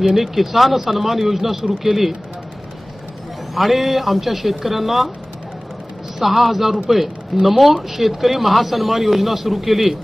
यांनी किसान सन्मान योजना सुरू केली आणि आमच्या शेतकऱ्यांना सहा हजार रुपये नमो शेतकरी महासन्मान योजना सुरू केली.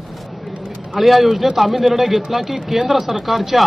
आणि या योजनेत आम्ही निर्णय घेतला की केंद्र सरकारच्या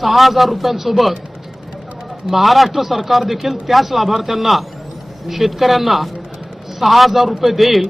सहा हजार रुपयांसोबत महाराष्ट्र सरकार देखील त्याच लाभार्थ्यांना शेतकऱ्यांना सहा हजार रुपये देईल.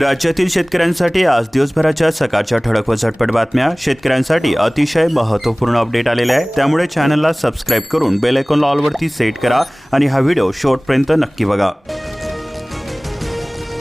राज्यातील शेतकऱ्यांसाठी आज दिवसभराच्या सकाळच्या ठळक व झटपट बातम्या. शेतकऱ्यांसाठी अतिशय महत्त्वपूर्ण अपडेट आलेले आहे. त्यामुळे चॅनलला सबस्क्राईब करून बेल आयकॉन ऑलवरती सेट करा आणि हा व्हिडिओ शेवटपर्यंत नक्की बघा.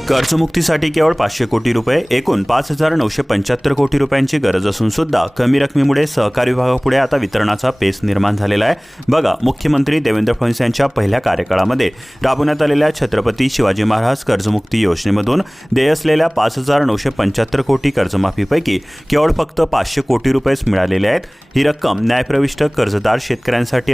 कर्जमुक्तीसाठी केवळ पाचशे कोटी रुपये एकूण पाच हजार नऊशे पंच्याहत्तर कोटी रुपयांची गरज असून सुद्धा कमी रकमेमुळे सहकारी विभागापुढे आता वितरणाचा पेस निर्माण झालेला आहे. बघा मुख्यमंत्री देवेंद्र फडणवीस यांच्या पहिल्या कार्यकाळामध्ये राबवण्यात आलेल्या छत्रपती शिवाजी महाराज कर्जमुक्ती योजनेमधून देय असलेल्या पाच हजार नऊशे पंच्याहत्तर कोटी कर्जमाफीपैकी केवळ फक्त पाचशे कोटी रुपयेच मिळालेले आहेत. ही रक्कम न्यायप्रविष्ट कर्जदार शेतकऱ्यांसाठी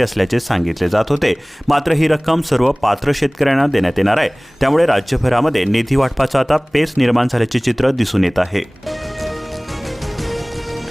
असल्याचे सांगितले जात होते. मात्र ही रक्कम सर्व पात्र शेतकऱ्यांना देण्यात येणार आहे. त्यामुळे राज्यभरामध्ये निधी वाटपाचा आता पेस निर्माण झाल्याचे चित्र दिसून येत आहे.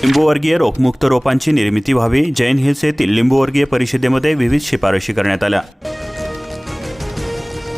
लिंबूवर्गीय रोगमुक्त रोपांची निर्मिती व्हावी जैन हिल्स येथील लिंबूवर्गीय परिषदेमध्ये विविध शिफारशी करण्यात आल्या.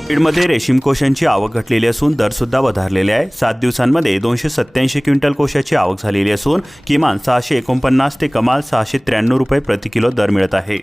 बीडमध्ये रेशीम कोशांची आवक घटलेली असून दरसुद्धा वधारलेले आहे. सात दिवसांमध्ये दोनशे सत्याऐंशी क्विंटल कोशाची आवक झालेली असून किमान सहाशे एकोणपन्नास ते कमाल सहाशे त्र्याण्णव रुपये प्रति किलो दर मिळत आहे.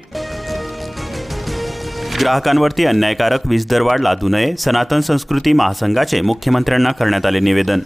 ग्राहकांवरती अन्यायकारक वीज दरवाढ लादू नये सनातन संस्कृती महासंघाचे मुख्यमंत्र्यांना करण्यात आले निवेदन.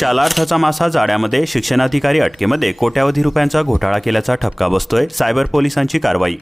चालार्थाचा मासा जाड्यामध्ये शिक्षणाधिकारी अटकेमध्ये कोट्यावधी रुपयांचा घोटाळा केल्याचा ठपका बसतोय सायबर पोलिसांची कारवाई.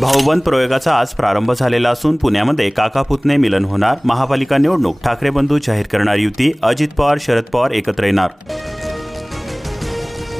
भाऊबंद प्रयोगाचा आज प्रारंभ झालेला असून पुण्यामध्ये काकापुतने मिलन होणार महापालिका निवडणूक ठाकरे बंधू जाहीर करणार युती अजित पवार शरद पवार एकत्र येणार.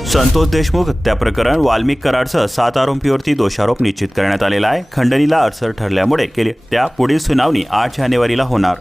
संतोष देशमुख हत्या प्रकरण वाल्मिक कराडसह सात आरोपीवरती दोषारोप निश्चित करण्यात आलेला आहे. खंडणीला अडसर ठरल्यामुळे केली त्या पुढील सुनावणी आठ जानेवारीला होणार.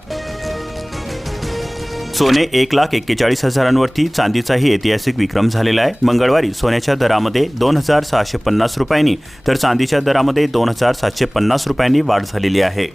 सोने एक लाख एक्केचाळीस हजारांवरती चांदीचाही ऐतिहासिक विक्रम झालेला आहे. मंगळवारी सोन्याच्या दरामध्ये दोन हजार सहाशे पन्नास रुपयांनी तर चांदीच्या दरामध्ये दोन हजार सातशे पन्नास रुपयांनी वाढ झालेली आहे.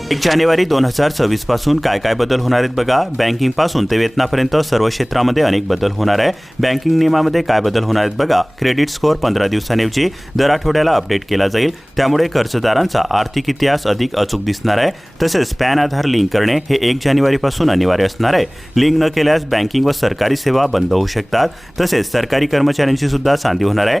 एक जानेवारी दोन हजार सव्वीसपासून काय काय बदल होणार आहेत बघा? बँकिंगपासून ते वेतनापर्यंत सर्व क्षेत्रामध्ये अनेक बदल होणार आहे. बँकिंग नियमामध्ये काय बदल होणार आहेत बघा? क्रेडिट स्कोअर पंधरा दिवसांऐवजी दर आठवड्याला अपडेट केला जाईल. त्यामुळे कर्जदारांचा आर्थिक इतिहास अधिक अचूक दिसणार आहे. तसेच पॅन आधार लिंक करणे हे एक जानेवारीपासून अनिवार्य असणार आहे. लिंक न केल्यास बँकिंग व सरकारी सेवा बंद होऊ शकतात. तसेच सरकारी कर्मचाऱ्यांची सुद्धा सांधी होणार आहे.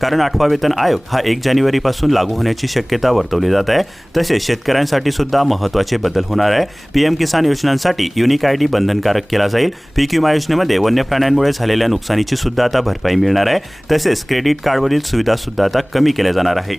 कारण आठवा वेतन आयोग हा एक जानेवारीपासून लागू होण्याची शक्यता वर्तवली जात आहे. तसेच शेतकऱ्यांसाठी सुद्धा महत्त्वाचे बदल होणार आहे. पीएम किसान योजनांसाठी युनिक आय डी बंधनकारक केला जाईल. पीक विमा योजनेमध्ये वन्य प्राण्यांमुळे झालेल्या नुकसानीची सुद्धा आता भरपाई मिळणार आहे. तसेच क्रेडिट कार्डवरील सुविधा सुद्धा आता कमी केल्या जाणार आहे.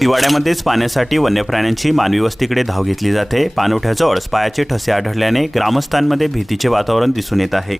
हिवाळ्यामध्येच पाण्यासाठी वन्य प्राण्यांची मानवी वस्तीकडे धाव घेतली जाते. पाणवठ्याजवळ पायाचे ठसे आढळल्याने ग्रामस्थांमध्ये भीतीचे वातावरण दिसून येत आहे.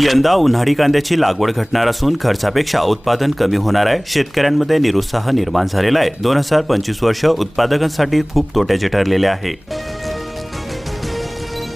यंदा उन्हाळी कांद्याची लागवड घटणार असून खर्चापेक्षा उत्पादन कमी होणार आहे. शेतकऱ्यांमध्ये निरुत्साह निर्माण झालेला आहे. दोन हजार पंचवीस वर्ष उत्पादकांसाठी खूप तोट्याचे ठरलेले आहे.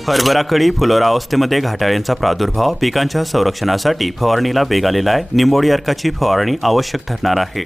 हरभराकडी फुलोरा अवस्थेमध्ये घाटाळ्यांचा प्रादुर्भाव पिकांच्या संरक्षणासाठी फवारणीला वेग आलेला आहे. निंबोडी अर्काची फवारणी आवश्यक ठरणार आहे.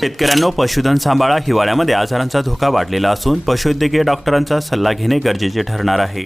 शेतकऱ्यांनो पशुधन सांभाळा हिवाळ्यामध्ये आजारांचा धोका वाढलेला असून पशुवैद्यकीय डॉक्टरांचा सल्ला घेणे गरजेचे ठरणार आहे.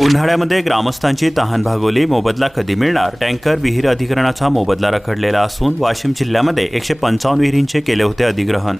उन्हाळ्यामध्ये ग्रामस्थांची तहान भागवली मोबदला कधी मिळणार? टँकर विहीर अधिग्रहणाचा मोबदला रखडलेला असून वाशिम जिल्ह्यामध्ये एकशे पंचावन्न विहिरींचे केले होते अधिग्रहण.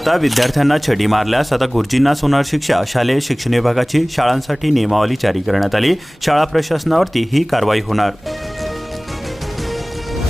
आता विद्यार्थ्यांना छडी मारल्यास आता गुरुजींनाच होणार शिक्षा? शालेय शिक्षण विभागाची शाळांसाठी नियमावली जारी करण्यात आली. शाळा प्रशासनावरती ही कारवाई होणार.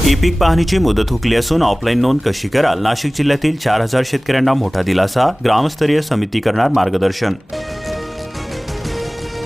ई पीक पाहणीची मुदत हुकली असून ऑफलाईन नोंद कशी कराल? नाशिक जिल्ह्यातील चार हजार शेतकऱ्यांना मोठा दिलासा ग्रामस्तरीय समिती करणार मार्गदर्शन.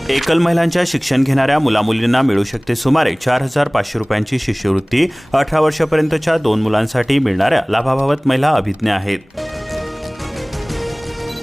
एकल महिलांच्या शिक्षण घेणाऱ्या मुलामुलींना मिळू शकते सुमारे चार हजार पाचशे रुपयांची शिष्यवृत्ती. अठरा वर्षापर्यंतच्या दोन मुलांसाठी मिळणाऱ्या लाभाबाबत महिला अभिज्ञ आहेत.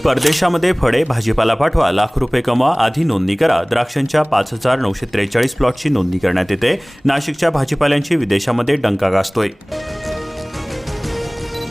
परदेशामध्ये फळे भाजीपाला पाठवा लाख रुपये कमवा आधी नोंदणी करा. द्राक्षांच्या पाच हजार नऊशे त्रेचाळीस प्लॉटची नोंदणी करण्यात येते. नाशिकच्या भाजीपाल्यांची विदेशामध्ये डंका गाजतोय.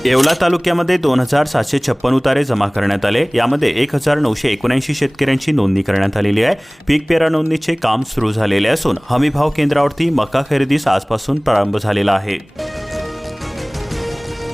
येवला तालुक्यामध्ये दोन हजार सातशे छप्पन उतारे जमा करण्यात आले. यामध्ये एक हजार नऊशे एकोणऐंशी शेतकऱ्यांची नोंदणी करण्यात आलेली आहे. पीक पेरा नोंदणीचे काम सुरू झालेले असून हमीभाव केंद्रावरती मका खरेदीस आजपासून प्रारंभ झालेला आहे.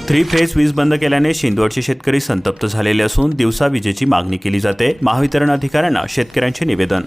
थ्री फेज वीज बंद केल्याने शिंदवडचे शेतकरी संतप्त झालेले असून दिवसा विजेची मागणी केली जाते. महावितरण अधिकाऱ्यांना शेतकऱ्यांचे निवेदन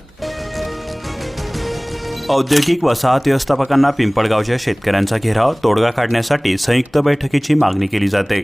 औद्योगिक वसाहत व्यवस्थापकांना पिंपळगावच्या शेतकऱ्यांचा घेराव तोडगा काढण्यासाठी संयुक्त बैठकीची मागणी केली जाते.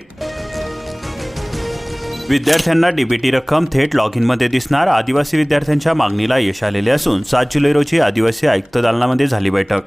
विद्यार्थ्यांना डीबीटी रक्कम थेट लॉग इनमध्ये दिसणार आदिवासी विद्यार्थ्यांच्या मागणीला यश आलेले असून सात जुलै रोजी आदिवासी आयुक्त दालनामध्ये झाली बैठक.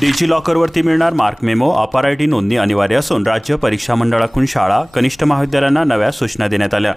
डिजी लॉकरवरती मिळणार mark memo APAAR I D नोंदणी अनिवार्य असून राज्य परीक्षा मंडळाकडून शाळा कनिष्ठ महाविद्यालयांना नव्या सूचना देण्यात आल्या.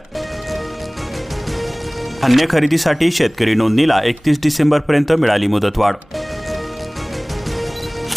धान्य खरेदीसाठी शेतकरी नोंदणीला एकतीस डिसेंबरपर्यंत मिळाली मुदतवाढ.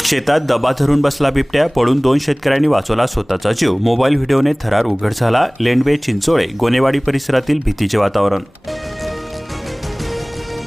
शेतात दबा धरून बसला बिबट्या पडून दोन शेतकऱ्यांनी वाचवला स्वतःचा जीव. मोबाईल व्हिडिओने थरार उघड झाला. लेंडवे चिंचोळे गोनेवाडी परिसरातील भीतीचे वातावरण.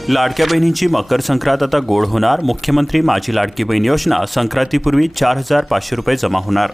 लाडक्या बहिणींची मकर संक्रांत आता गोड होणार. मुख्यमंत्री माझी लाडकी बहीण योजना संक्रांतीपूर्वी चार हजार पाचशे रुपये जमा होणार.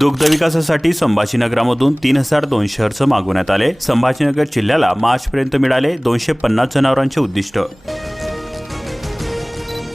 दुग्ध विकासासाठी संभाजीनगरामधून तीन हजार दोनशे अर्ज मागवण्यात आले. संभाजीनगर जिल्ह्याला मार्चपर्यंत मिळाले दोनशे पन्नास जनावरांचे उद्दिष्ट.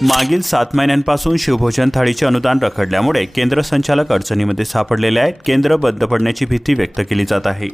मागील सात महिन्यांपासून शिवभोजन थाळीचे अनुदान रखडल्यामुळे केंद्र संचालक अडचणीमध्ये सापडलेले आहेत. केंद्र बंद पडण्याची भीती व्यक्त केली जात आहे.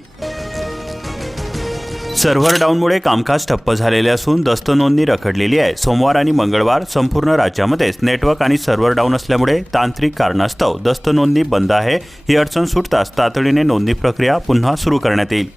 सर्व्हर डाऊनमुळे कामकाज ठप्प झालेले असून दस्त नोंदणी रखडलेली आहे. सोमवार आणि मंगळवार संपूर्ण राज्यामध्येच नेटवर्क आणि सर्व्हर डाऊन असल्यामुळे तांत्रिक कारणास्तव दस्त नोंदणी बंद आहे. ही अडचण सुटताच तातडीने नोंदणी प्रक्रिया पुन्हा सुरू करण्यात येईल.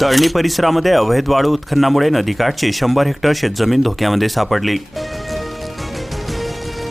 तळणी परिसरामध्ये अवैध वाळू उत्खननामुळे नदीकाठची शंभर हेक्टर शेतजमीन धोक्यामध्ये सापडली.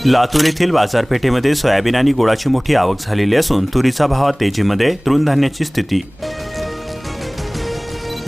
लातूर येथील बाजारपेठेमध्ये सोयाबीन आणि गुळाची मोठी आवक झालेली असून तुरीचा भाव तेजीमध्ये तृणधान्याची स्थिती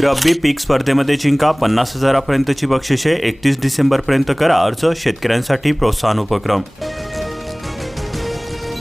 रब्बी पीक स्पर्धेमध्ये जिंका पन्नास हजारापर्यंतची बक्षिसे एकतीस डिसेंबरपर्यंत करा अर्ज शेतकऱ्यांसाठी प्रोत्साहन उपक्रम.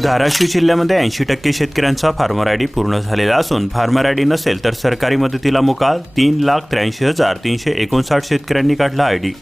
धाराशिव जिल्ह्यामध्ये ऐंशी टक्के शेतकऱ्यांचा फार्मर आय डी पूर्ण झालेला असून फार्मर आय डी नसेल तर सरकारी मदतीला मुकाल तीन लाख त्र्याऐंशी हजार तीनशे एकोणसाठ शेतकऱ्यांनी काढला आय डी.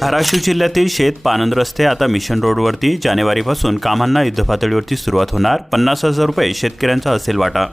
धाराशिव जिल्ह्यातील शेत पानंद रस्ते आता मिशन रोडवरती जानेवारीपासून कामांना युद्धपातळीवरती सुरुवात होणार. पन्नास हजार रुपये शेतकऱ्यांचा असेल वाटा.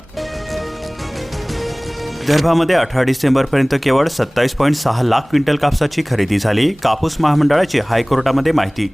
विदर्भामध्ये अठरा डिसेंबरपर्यंत केवळ सत्तावीस पॉईंट सहा लाख क्विंटल कापसाची खरेदी झाली. कापूस महामंडळाची हायकोर्टामध्ये माहिती.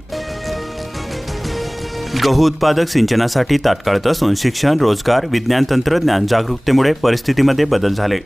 गहू उत्पादक सिंचनासाठी तात्काळत असून शिक्षण रोजगार विज्ञान तंत्रज्ञान जागरूकतेमुळे परिस्थितीमध्ये बदल झाले.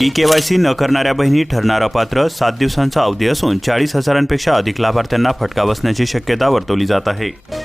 ई के वाय सी न करणाऱ्या बहिणी ठरणार अपात्र. सात दिवसांचा अवधी असून चाळीस हजारांपेक्षा अधिक लाभार्थ्यांना फटका बसण्याची शक्यता वर्तवली जात आहे.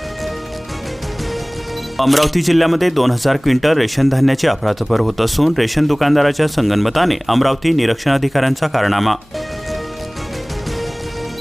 अमरावती जिल्ह्यामध्ये दोन हजार क्विंटल रेशन धान्याची अफरातफर होत असून रेशन दुकानदाराच्या संगनमताने अमरावती निरीक्षण अधिकाऱ्यांचा कारनामा.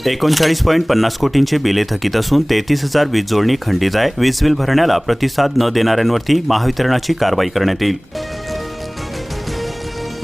एकोणचाळीस पॉईंट पन्नास कोटींचे बिले थकीत असून तेहतीस हजार वीज जोडणी खंडित आहे. वीज बिल भरण्याला प्रतिसाद न देणाऱ्यांवरती महावितरणाची कारवाई करण्यात येईल.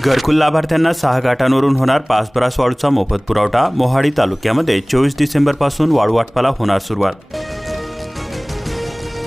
घरकुल लाभार्थ्यांना सहा घाटांवरून होणार पाच ब्रास वाळूचा मोफत पुरवठा. मोहाडी तालुक्यामध्ये चोवीस डिसेंबरपासून वाळू वाटपाला होणार सुरुवात.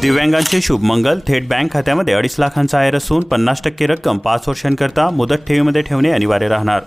दिव्यांगांचे शुभमंगल थेट बँक खात्यामध्ये अडीच लाखांचा आयर असून पन्नास टक्के रक्कम पाच वर्षांकरता मुदत ठेवीमध्ये ठेवणे अनिवार्य राहणार.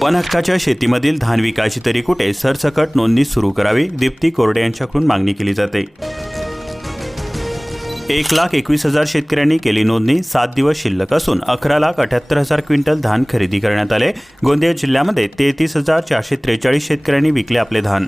वन हक्काच्या शेतीमधील धान विकायची तरी कुठे सरसकट नोंदणी सुरू करावी? दीप्ती कोरडे यांच्याकडून मागणी केली जाते. एक लाख एकवीस हजार शेतकऱ्यांनी केली नोंदणी. सात दिवस शिल्लक असून अकरा लाख अठ्याहत्तर हजार क्विंटल धान खरेदी करण्यात आले. गोंदिया जिल्ह्यामध्ये तेहतीस हजार चारशे त्रेचाळीस शेतकऱ्यांनी विकले आपले धान.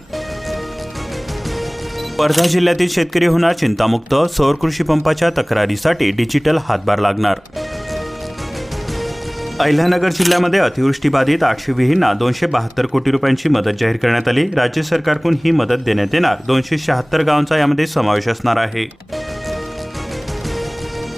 वर्धा जिल्ह्यातील शेतकरी होणार चिंतामुक्त. सौर कृषी पंपाच्या तक्रारीसाठी डिजिटल हातभार लागणार. अहिल्यानगर जिल्ह्यामध्ये अतिवृष्टीबाधित आठशे विहींना दोनशे बहात्तर कोटी रुपयांची मदत जाहीर करण्यात आली. राज्य सरकारकडून ही मदत देण्यात येणार. दोनशे शहात्तर गावांचा यामध्ये समावेश असणार आहे.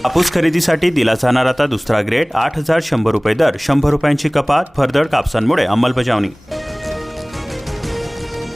कापूस खरेदीसाठी दिला जाणार आता दुसरा ग्रेड. आठ हजार शंभर रुपये दर. शंभर रुपयांची कपात फरदड कापसांमुळे अंमलबजावणी.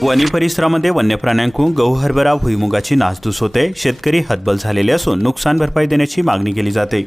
वनी परिसरामध्ये वन्य प्राण्यांकडून गहू हरभरा भुईमुगाची नासधूस होते शेतकरी हतबल झालेले असून नुकसान भरपाई देण्याची मागणी केली जाते.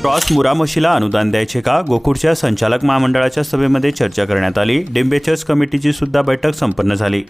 क्रॉस मुरा म्हशीला अनुदान द्यायचे का? गोकुळच्या संचालक महामंडळाच्या सभेमध्ये चर्चा करण्यात आली. डिंबेचर्स कमिटीची सुद्धा बैठक संपन्न झाली.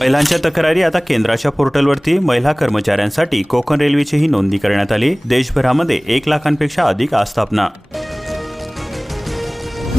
महिलांच्या तक्रारी आता केंद्राच्या पोर्टलवरती. महिला कर्मचाऱ्यांसाठी कोकण रेल्वेचीही नोंदणी करण्यात आली. देशभरामध्ये एक लाखांपेक्षा अधिक आस्थापना.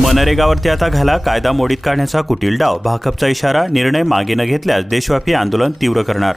मनरेगावरती आता घाला कायदा मोडीत काढण्याचा कुटील डाव. भाकपचा इशारा निर्णय मागे न घेतल्यास देशव्यापी आंदोलन तीव्र करणार.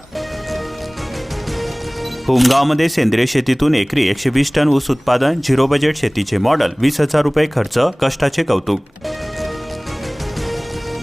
होमगावमध्ये सेंद्रिय शेतीतून एकरी एकशे वीस टन ऊस उत्पादन झिरो बजेट शेतीचे मॉडेल वीस हजार रुपये खर्च कष्टाचे कौतुक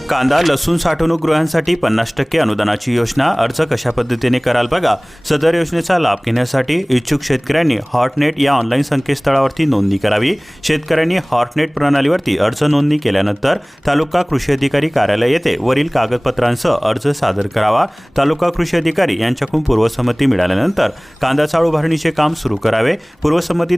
कांदा लसूण साठवणूक गृहांसाठी पन्नास टक्के अनुदानाची योजना अर्ज कशा पद्धतीने कराल बघा. सदर योजनेचा लाभ घेण्यासाठी इच्छुक शेतकऱ्यांनी हॉटनेट या ऑनलाईन संकेतस्थळावरती नोंदणी करावी. शेतकऱ्यांनी हॉटनेट प्रणालीवरती अर्ज नोंदणी केल्यानंतर तालुका कृषी अधिकारी कार्यालय येथे वरील कागदपत्रांसह अर्ज सादर करावा. तालुका कृषी अधिकारी यांच्याकडून पूर्वसंमती मिळाल्यानंतर कांदा चाळ उभारणीचे काम सुरू करावे. पूर्वसंमती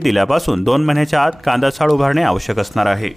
दिल्यापासून दोन महिन्याच्या आत कांदा चाळ उभारणे आवश्यक असणार आहे.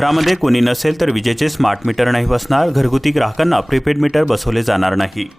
घरामध्ये कोणी नसेल तर विजेचे स्मार्ट मीटर नाही बसणार घरगुती ग्राहकांना प्रीपेड मीटर बसवले जाणार नाही.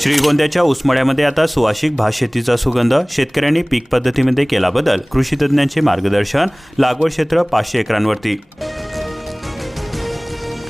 श्रीगोंद्याच्या उस्मळ्यामध्ये आता सुवासिक भात शेतीचा सुगंध. शेतकऱ्यांनी पीक पद्धतीमध्ये केला बदल कृषी तज्ज्ञांचे मार्गदर्शन. लागवड क्षेत्र पाचशे एकरांवरती.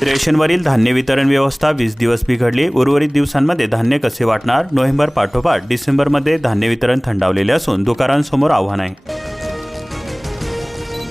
रेशनवरील धान्य वितरण व्यवस्था वीस दिवस बिघडली. उर्वरित दिवसांमध्ये धान्य कसे वाटणार? नोव्हेंबर पाठोपाठ डिसेंबरमध्ये धान्य वितरण थंडावलेले असून दुकानांसमोर आव्हान आहे.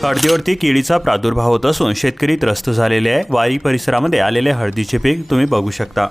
हळदीवरती किडीचा प्रादुर्भाव होत असून शेतकरी त्रस्त झालेले आहे. वारी परिसरामध्ये आलेले हळदीचे पीक तुम्ही बघू शकता.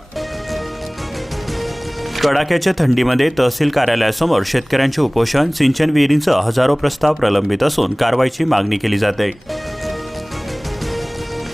कडाक्याच्या थंडीमध्ये तहसील कार्यालयासमोर शेतकऱ्यांचे उपोषण सिंचन विहिरींचं हजारो प्रस्ताव प्रलंबित असून कारवाईची मागणी केली जाते.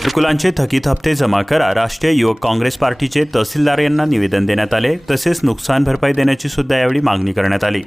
घरकुलांचे थकीत हप्ते जमा करा राष्ट्रीय युवक काँग्रेस पार्टीचे तहसीलदार यांना निवेदन देण्यात आले तसेच नुकसान भरपाई देण्याची सुद्धा यावेळी मागणी करण्यात आली.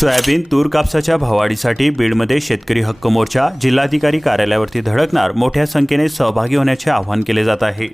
सोयाबीन तूर कापसाच्या भाववाढीसाठी बीडमध्ये शेतकरी हक्क मोर्चा जिल्हाधिकारी कार्यालयावरती धडकणार. मोठ्या संख्येने सहभागी होण्याचे आवाहन केले जात आहे.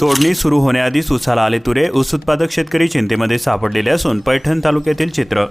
तोडणी सुरू होण्याआधीच उसाला आले तुरे ऊस उत्पादक शेतकरी चिंतेमध्ये सापडलेले असून पैठण तालुक्यातील चित्र.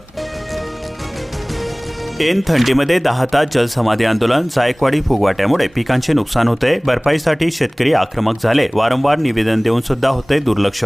ऐन थंडीमध्ये दहा तास जलसमाधी आंदोलन जायकवाडी फुगवाट्यामुळे पिकांचे नुकसान होते. भरपाईसाठी शेतकरी आक्रमक झाले. वारंवार निवेदन देऊन सुद्धा होते दुर्लक्ष.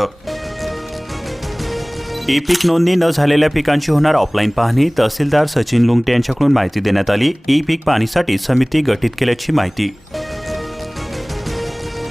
ई पीक नोंदणी न झालेल्या पिकांची होणार ऑफलाईन पाहणी तहसीलदार सचिन लुंगटे यांच्याकडून माहिती देण्यात आली. ई पीक पाहणीसाठी समिती गठीत केल्याची माहिती.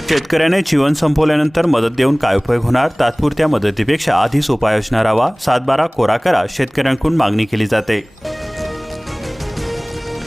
शेतकऱ्याने जीवन संपवल्यानंतर मदत देऊन काय उपयोग होणार? तात्पुरत्या मदतीपेक्षा आधीच उपाययोजना राहावा सातबारा कोरा करा. शेतकऱ्यांकडून मागणी केली जाते.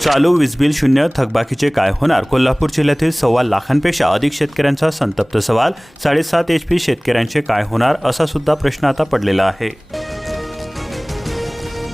चालू वीज बिल शून्य थकबाकीचे काय होणार? कोल्हापूर जिल्ह्यातील सव्वा लाखांपेक्षा अधिक शेतकऱ्यांचा संतप्त सवाल साडेसात एच पी शेतकऱ्यांचे काय होणार असा सुद्धा प्रश्न आता पडलेला आहे.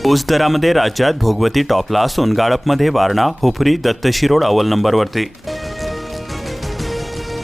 ऊस दरामध्ये राज्यात भोगवती टॉपला असून गाळपमध्ये वारणा हुपरी दत्तशी रोड अव्वल नंबरवरती.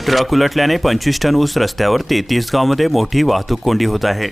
ट्रक उलटल्याने पंचवीस टन ऊस रस्त्यावरती तिसगावमध्ये मोठी वाहतूक कोंडी होत आहे.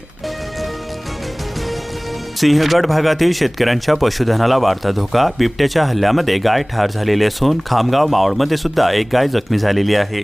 सिंहगड भागातील शेतकऱ्यांच्या पशुधनाला वाढता धोका बिबट्याच्या हल्ल्यामध्ये गाय ठार झालेली असून खामगाव मावळमध्ये सुद्धा एक गाय जखमी झालेली आहे.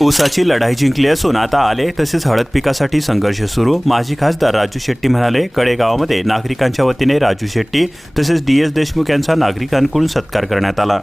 ऊसाची लढाई जिंकली असून आता आले तसेच हळद पिकासाठी संघर्ष सुरू. माजी खासदार राजू शेट्टी म्हणाले कडेगावामध्ये नागरिकांच्या वतीने राजू शेट्टी तसेच डी एस देशमुख यांचा नागरिकांकडून सत्कार करण्यात आला.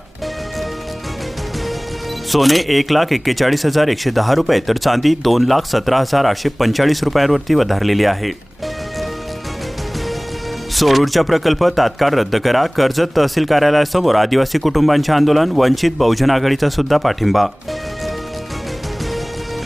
सोने एक लाख एक्केचाळीस हजार एकशे दहा रुपये तर चांदी दोन लाख सतरा हजार आठशे पंचेचाळीस रुपयांवरती वधारलेली आहे. सोरूरच्या प्रकल्प तात्काळ रद्द करा. कर्जत तहसील कार्यालयासमोर आदिवासी कुटुंबांचे आंदोलन वंचित बहुजन आघाडीचा सुद्धा पाठिंबा.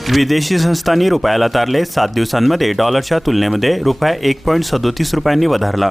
विदेशी संस्थांनी रुपयाला तारले. सात दिवसांमध्ये डॉलरच्या तुलनेमध्ये रुपया एक पॉईंट सदोतीस रुपयांनी वधारला.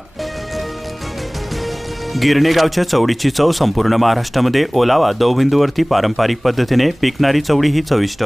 गिरणे गावच्या चवडीची चव संपूर्ण महाराष्ट्रामध्ये ओलावा. दवबिंदूवरती पारंपरिक पद्धतीने पिकणारी चवडी ही चविष्ट.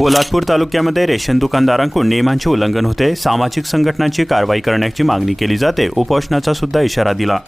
पोलादपूर तालुक्यामध्ये रेशन दुकानदारांकडून नियमांचे उल्लंघन होते. सामाजिक संघटनांची कारवाई करण्याची मागणी केली जाते. उपोषणाचा सुद्धा इशारा दिला.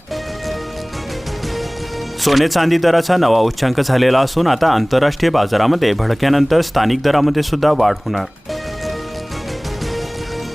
सोने चांदी दराचा नवा उच्चांक झालेला असून आता आंतरराष्ट्रीय बाजारामध्ये भडक्यानंतर स्थानिक दरामध्ये सुद्धा वाढ होणार.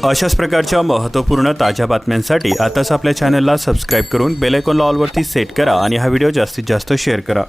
अशाच प्रकारच्या महत्त्वपूर्ण ताज्या बातम्यांसाठी आताच आपल्या चॅनलला सबस्क्राईब करून बेलायकॉन ऑलवरती सेट करा आणि हा व्हिडिओ जास्तीत जास्त शेअर करा.